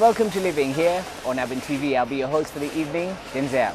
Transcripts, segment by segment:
and welcome to Living here on Urban TV. I'll be your host for the evening, Denzel.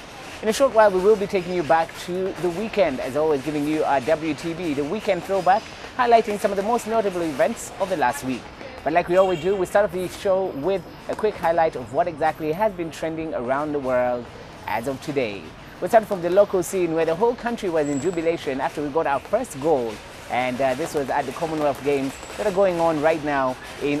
In a short while, we will be taking you back to the weekend, as always, giving you our WTB, the weekend throwback, highlighting some of the most notable events of the last week. But like we always do, we start off the show with a quick highlight of what exactly has been trending around the world as of today. We start from the local scene where the whole country was in jubilation after we got our first goal and uh, this was at the Commonwealth Games that are going on right now in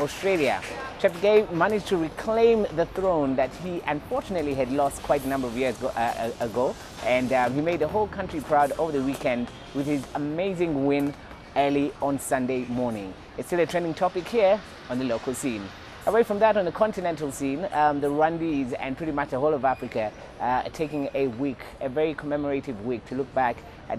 Australia. Cheptegei managed to reclaim the throne that he unfortunately had lost quite a number of years uh, ago, and uh, he made the whole country proud over the weekend with his amazing win early on Sunday morning. It's still a trending topic here on the local scene. Away from that, on the continental scene, um, the Rwandese and pretty much the whole of Africa uh, are taking a week, a very commemorative week, to look back at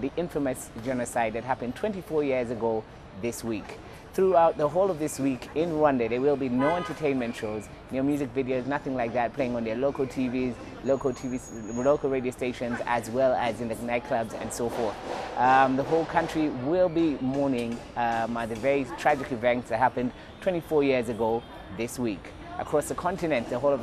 the infamous genocide that happened 24 years ago this week. Throughout the whole of this week in Rwanda, there will be no entertainment shows, no music videos, nothing like that playing on their local TVs, local TV, local radio stations, as well as in the nightclubs and so forth. Um, the whole country will be mourning um, the very tragic events that happened 24 years ago this week. Across the continent, the whole of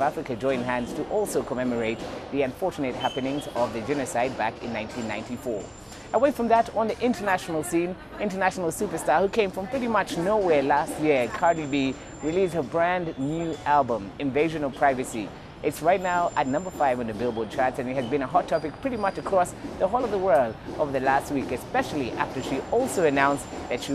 Africa joined hands to also commemorate the unfortunate happenings of the genocide back in 1994. Away from that, on the international scene, international superstar who came from pretty much nowhere last year, Cardi B, released her brand new album, Invasion of Privacy. It's right now at number five on the Billboard charts and it has been a hot topic pretty much across the whole of the world over the last week, especially after she also announced that she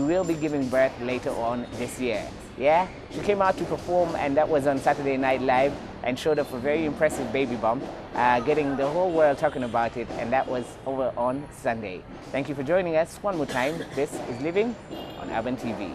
will be giving birth later on this year. Yeah, she came out to perform, and that was on Saturday Night Live, and showed off a very impressive baby bump, uh, getting the whole world talking about it, and that was over on Sunday. Thank you for joining us one more time. This is Living on Urban TV.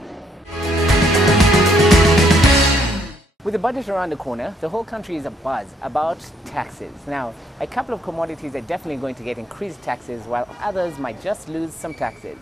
With the budget around the corner, the whole country is abuzz about taxes. Now, a couple of commodities are definitely going to get increased taxes, while others might just lose some taxes.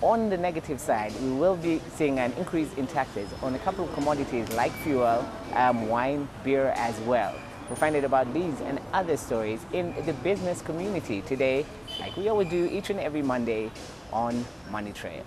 On the negative side, we will be seeing an increase in taxes on a couple of commodities like fuel, um, wine, beer as well. We'll find out about these and other stories in the business community today, like we always do each and every Monday on Money Trail.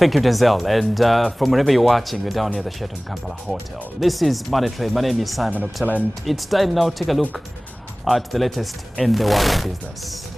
Thank you, Denzel. And uh, from wherever you're watching, we're down here at the Sheraton Kampala Hotel. This is Money Trail. My name is Simon Octel, and it's time now to take a look at the latest in the world of business.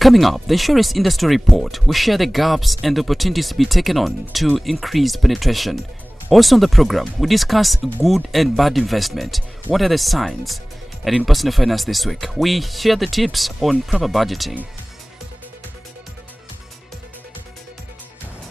Coming up, the insurance industry report will share the gaps and the opportunities to be taken on to increase penetration. Also on the program, we discuss good and bad investment. What are the signs? And in personal finance this week, we share the tips on proper budgeting.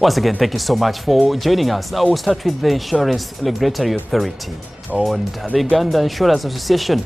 Once again, thank you so much for joining us. Now we'll start with the Insurance Regulatory Authority and the Uganda Insurance Association,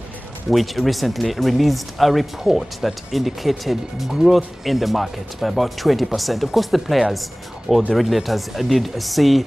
which recently released a report that indicated growth in the market by about 20%. Of course, the players or the regulators did say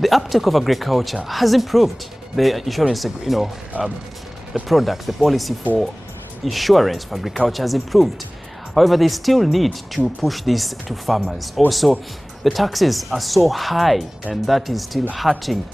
the uptake of agriculture has improved. The insurance, you know, um, the product, the policy for insurance for agriculture has improved. However, they still need to push this to farmers. Also, the taxes are so high, and that is still hurting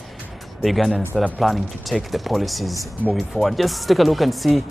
the Ugandans that are planning to take the policies moving forward. Just take a look and see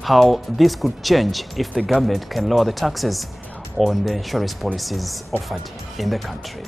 how this could change if the government can lower the taxes on the insurance policies offered in the country.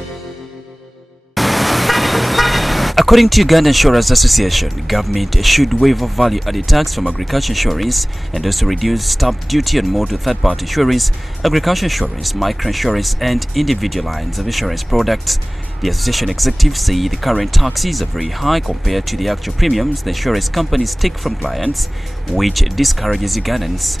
According to Uganda Insurance Association, government should waive value-added tax from agriculture insurance and also reduce stamp duty on motor third-party insurance, agriculture insurance, microinsurance and individual lines of insurance products. The association executives say the current taxes are very high compared to the actual premiums the insurance companies take from clients, which discourages Ugandans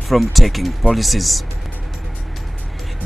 from taking policies.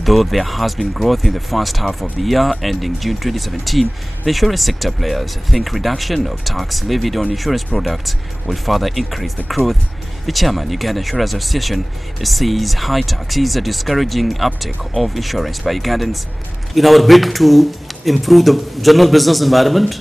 Though there has been growth in the first half of the year ending June 2017, the insurance sector players think reduction of tax levied on insurance products will further increase the growth. The chairman, Uganda Insurance Association, says high taxes are discouraging uptake of insurance by Ugandans. In our bid to improve the general business environment,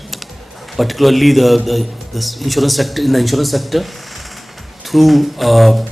particularly the, the, the insurance sector in the insurance sector, through uh,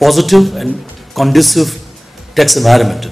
positive and conducive tax environment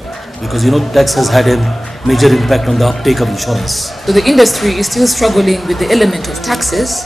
because you know tax has had a major impact on the uptake of insurance. So the industry is still struggling with the element of taxes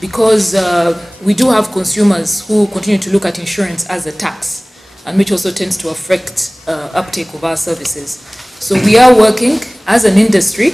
because uh, we do have consumers who continue to look at insurance as a tax and which also tends to affect uh, uptake of our services. So we are working as an industry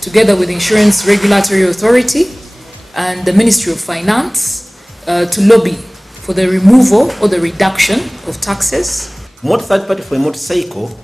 together with Insurance Regulatory Authority and the Ministry of Finance uh, to lobby for the removal or the reduction of taxes. Motor third party for a motorcycle,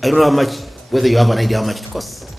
I don't know how much, whether you have an idea how much it costs.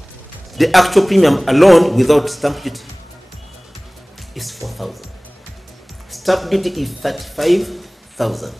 The actual premium alone without stamp duty is 4,000. Stamp duty is 35,000.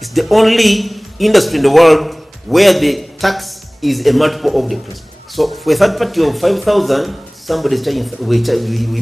It's the only industry in the world where the tax is a multiple of the principal. So for a third party of 5,000, somebody is charging, we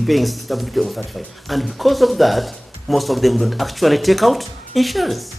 paying stamp duty of 35. And because of that, most of them don't actually take out insurance.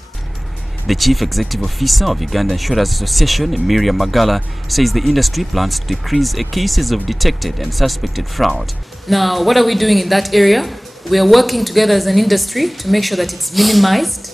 The Chief Executive Officer of Uganda Insurers Association, Miriam Magala, says the industry plans to decrease cases of detected and suspected fraud. Now, what are we doing in that area? We are working together as an industry to make sure that it's minimized.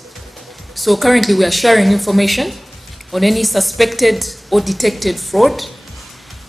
So currently we are sharing information on any suspected or detected fraud.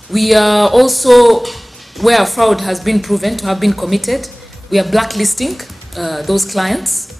We are also, where fraud has been proven to have been committed, we are blacklisting uh, those clients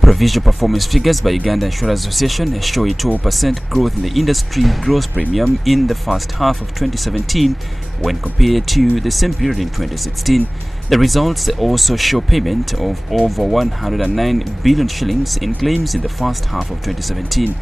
Provisional performance figures by Uganda Insurance Association show a 12% growth in the industry gross premium in the first half of 2017 when compared to the same period in 2016. The results also show payment of over 109 billion shillings in claims in the first half of 2017.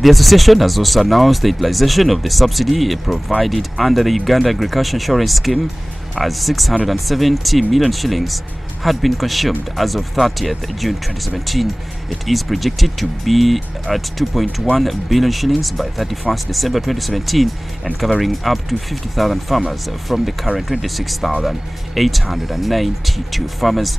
The association has also announced the utilization of the subsidy provided under the Uganda Agriculture Insurance Scheme as 670 million shillings had been consumed as of 30th June 2017. It is projected to be at 2.1 billion shillings by 31st December 2017 and covering up to 50,000 farmers from the current 26,892 farmers.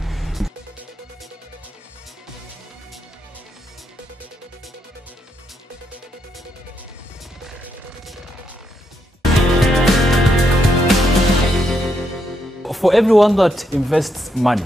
For everyone that invests money,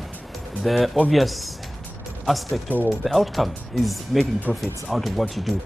the obvious aspect or the outcome is making profits out of what you do.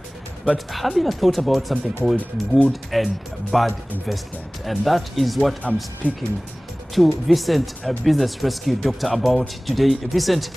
But have you ever thought about something called good and bad investment? And that is what I'm speaking to Vincent, a uh, business rescue doctor, about today. Vincent,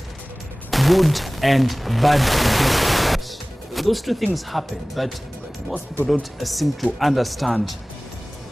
good and bad investment. Those two things happen, but most people don't seem to understand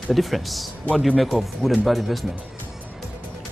the difference. What do you make of good and bad investment?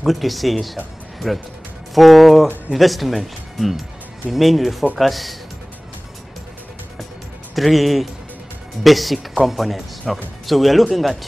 Good to see you, sir. Great. For investment, hmm. we mainly focus three basic components. Okay. So we are looking at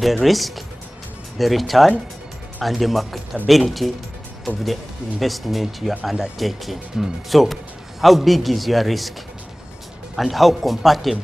the risk, the return, and the marketability of the investment you are undertaking. Hmm. So, how big is your risk, and how compatible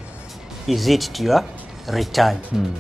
is it to your return? Hmm.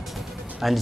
And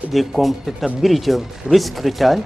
the compatibility of risk return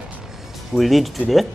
will lead to the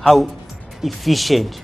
how efficient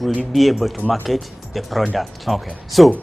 will you be able to market the product. Okay. So,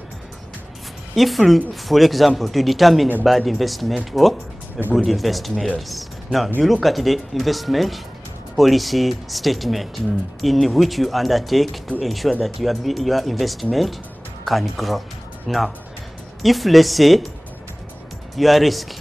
if, we- for example, to determine a bad investment or a, good, investment, yes. now you look at the investment policy statement hmm. in which you undertake to ensure that your, your investment can grow. Now, if let's say your risk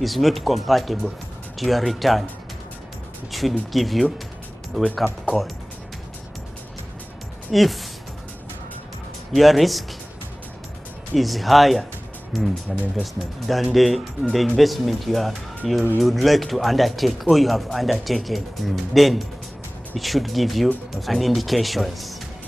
is not compatible to your return, it should give you a wake up call. If your risk is higher An investment. than the, the investment you, are, you, you would like to undertake or you have undertaken, then it should give you an indication.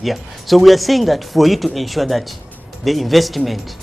Yeah. So we are saying that for you to ensure that the investment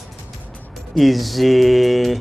is uh,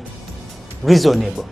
reasonable,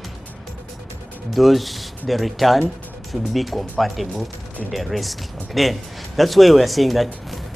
those the return should be compatible to the risk. Then that's why we are saying that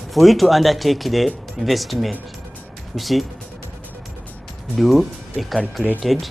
for you to undertake the investment, you see, do a calculated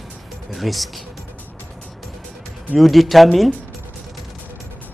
risk. You determine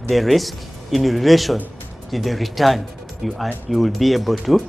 the risk in relation to the return you, are, you will be able to,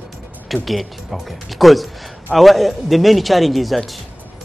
to get. Okay. Because our, uh, the main challenge is that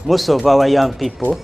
most of our young people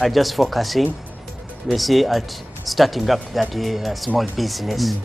are just focusing, let's say, at starting up that uh, small business.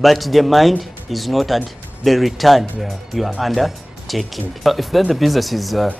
But the mind is not at the return Yeah, you are yeah. undertaking. If then the business is, uh,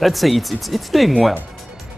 let's say it's, it's, it's doing well,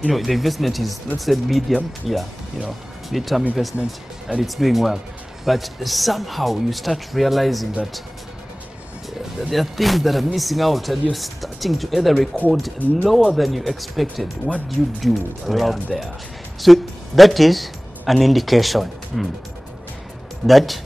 you know, the investment is, let's say medium, yeah, you know, mid-term investment, and it's doing well. But somehow you start realizing that uh, there are things that are missing out and you're starting to either record lower than you expected. What do you do around there? So that is an indication that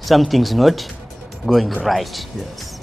something's not going right. Yes.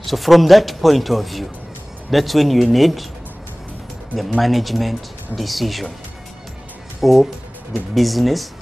So from that point of view, that's when you need the management decision or the business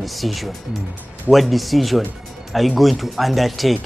decision. Mm. What decision are you going to undertake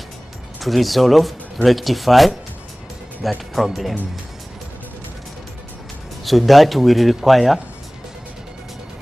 to resolve, rectify that problem? Mm. So that will require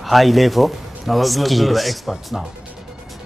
high level Now, those are the experts now.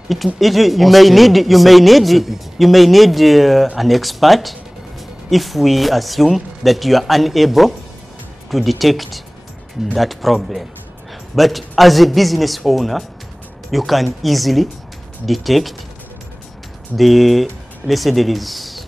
It, it, you Or may need you some- may need you may need uh, an expert if we assume that you are unable to detect that problem. But as a business owner, you can easily detect the let's say there is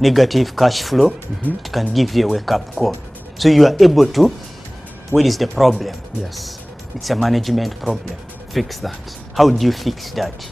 negative cash flow. It can give you a wake up call. So you are able to. What is the problem? Yes. It's a management problem. Fix that. How do you fix that?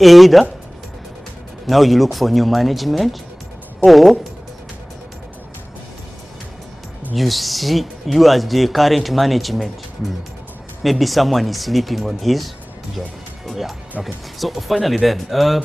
Either now you look for new management, or you see you as the current management. Maybe someone is sleeping on his Job. yeah. Okay. So finally, then, uh,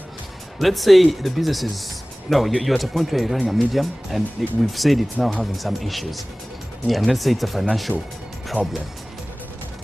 let's say the business is no, you, you're at a point where you're running a medium, and it- we've said it's now having some issues. Yeah. And let's say it's a financial problem.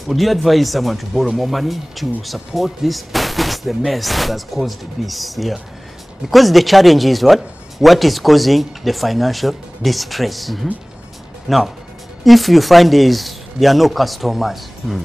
Would you advise someone to borrow more money to support this, fix the mess that has caused this? Yeah. Because the challenge is what? What is causing the financial distress? Mm-hmm. Now, if you find there, is, there are no customers, hmm.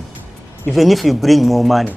even if you bring more money,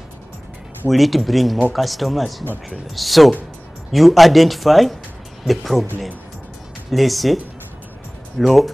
will it bring more customers? Not really. So, you identify the problem. Let's say, low,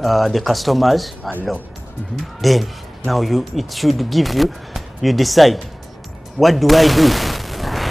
uh, the customers are low. Mm-hmm. Then, now you, it should give you, you decide, what do I do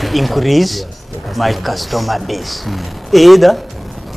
to increase Yes, customer my base. customer base? Hmm. Either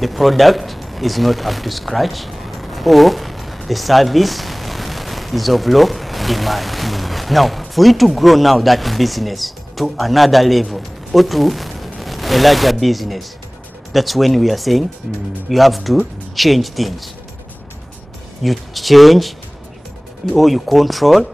the product is not up to scratch, or the service is of low demand. Hmm. Now, for you to grow now that business to another level or to a larger business, that's when we are saying hmm. you have to change things. You change or you control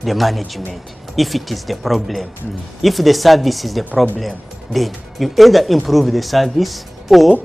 the management if it is the problem. Mm. If the service is the problem, then you either improve the service or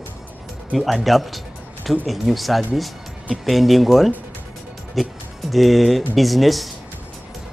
you adapt to a new service depending on the, the business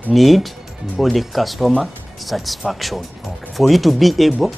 need mm. or the customer satisfaction Okay. for you to be able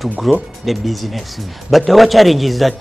to grow the business. Mm. But our challenge is that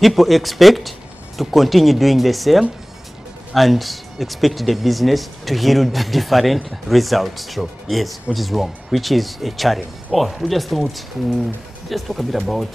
people expect to continue doing the same and expect the business to yield different results. True. Yes, Which is wrong. which is a challenge. Oh, we just thought to just talk a bit about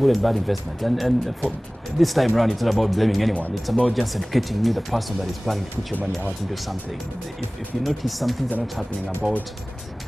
good and bad investment. And, and for this time around, it's not about blaming anyone. It's about just educating you, the person that is planning to put your money out into something. If, if you notice some things are not happening about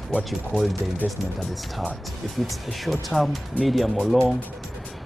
what you call the investment at the start, if it's a short term, medium, or long,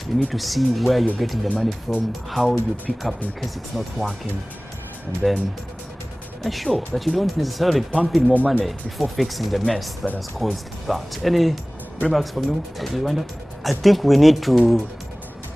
you need to see where you're getting the money from, how you pick up in case it's not working, and then ensure that you don't necessarily pump in more money before fixing the mess that has caused that. Any remarks from you as we wind up? I think we need to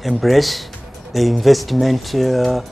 embrace the investment uh,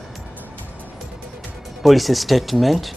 policy statement.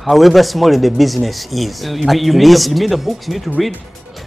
However small the business is, Uh, you, mean, you, mean the, you mean the books you need to read,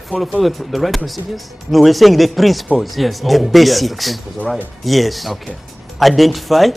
follow, follow the, the right procedures? no, we're saying the principles, Yes. the oh, Yes, the basics. principles, all right. Yes. Okay. Identify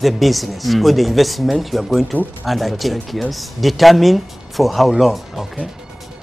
the business mm. or the investment you are going to undertake. Undertake, yes. Determine for how long. Okay.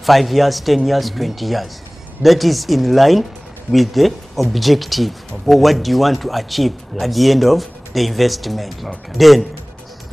five years, 10 years, mm-hmm. 20 years. That is in line with the objective or what do you want to achieve at the end of the investment. Okay. Then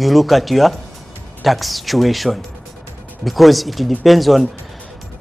you look at your tax situation because it depends on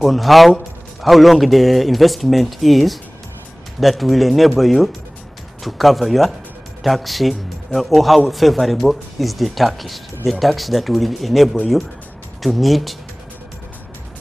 on how how long the investment is that will enable you to cover your tax uh, or how favorable is the tax the tax that will enable you to meet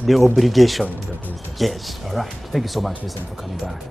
the obligation. The business. Yes. All right. Thank you so much, Vincent, for coming back.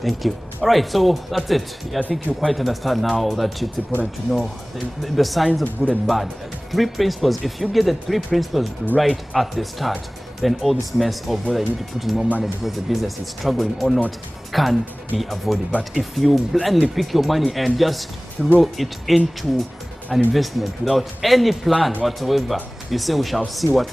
Thank you. All right, so that's it. I think you quite understand now that it's important to know the, the, signs of good and bad. Three principles. If you get the three principles right at the start, then all this mess of whether you need to put in more money because the business is struggling or not can be avoided. But if you blindly pick your money and just throw it into an investment without any plan whatsoever, you say we shall see what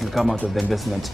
will come out of the investment.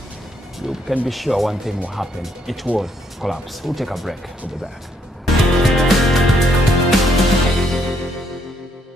You can be sure one thing will happen. It will collapse. We'll take a break. We'll be back.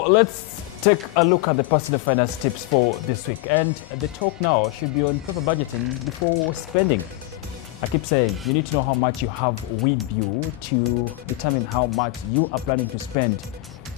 Let's take a look at the personal finance tips for this week. And the talk now should be on proper budgeting before spending. I keep saying you need to know how much you have with you to determine how much you are planning to spend.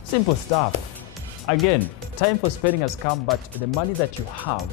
Simple stuff. Again, time for spending has come, but the money that you have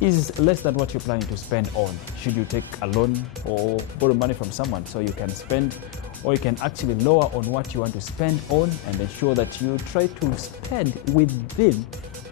is less than what you're planning to spend on. Should you take a loan or borrow money from someone so you can spend, or you can actually lower on what you want to spend on and ensure that you try to spend within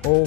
or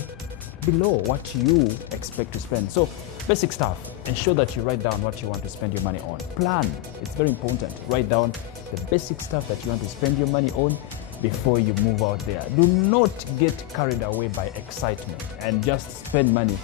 below what you expect to spend. So, basic stuff. Ensure that you write down what you want to spend your money on. Plan. It's very important. Write down the basic stuff that you want to spend your money on before you move out there. Do not get carried away by excitement and just spend money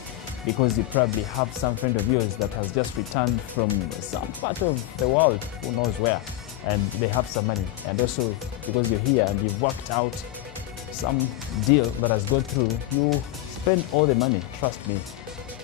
because you probably have some friend of yours that has just returned from some part of the world, who knows where, and they have some money. And also because you're here and you've worked out some deal that has gone through, you spend all the money. Trust me,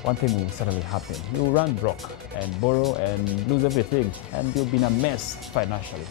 one thing will certainly happen. You'll run broke and borrow and lose everything, and you'll be in a mess financially.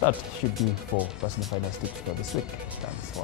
That should be for personal finance tips for this week. Thanks for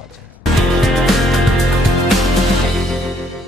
watching.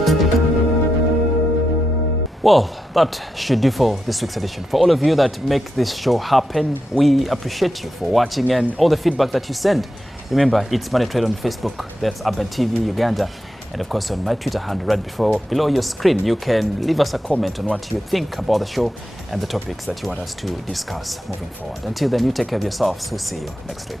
That should do for this week's edition. For all of you that make this show happen, we appreciate you for watching and all the feedback that you send. Remember, it's Money Trail on Facebook, that's Urban TV Uganda, and of course on my Twitter handle right before below your screen, you can leave us a comment on what you think about the show and the topics that you want us to discuss moving forward. Until then, you take care of yourselves. We'll see you next week.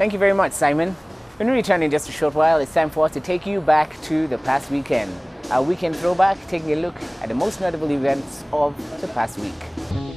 Thank you very much, Simon. When we return in just a short while, it's time for us to take you back to the past weekend. Our weekend throwback, taking a look at the most notable events of the past week.